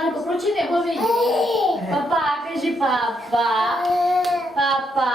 Лайко, прочини, бо видно. Папа, кажи папа. Папа.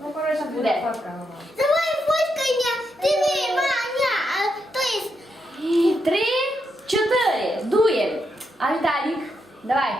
Ну, коротше, Буде. пока. Давай фоткання. Диви, Маня. а, То есть Три, чотири. Дуєм. А Віталік, давай.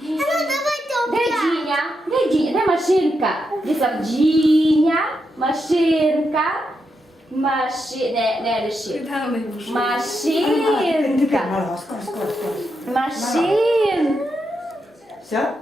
Ну, давайте Де опять. Джіня? Де Джіня? Де машинка? Дивіться, Джіня, машинка, маши... Не, не реши. Машинка. Мало, скоро, скоро, скоро. Машин. Все?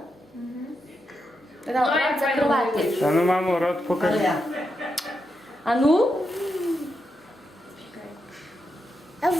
Давай закривати. А ну, мамо, рот покажи. А ну? Я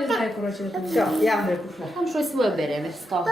не знаю, коротше. Все, я вже пішла. Там щось виберемо з того.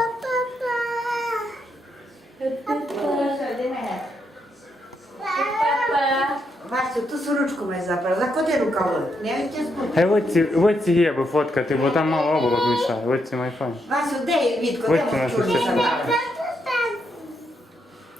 Настю, ту сорочку мені запер, закоти рукави, не ну, відтяснути. Е, от ці, ці є, бо фоткати, бо там мало облак мішає. От ці майфан. Васю, де Вітко, Ось це наша вчора?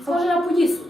Схоже на поїзд.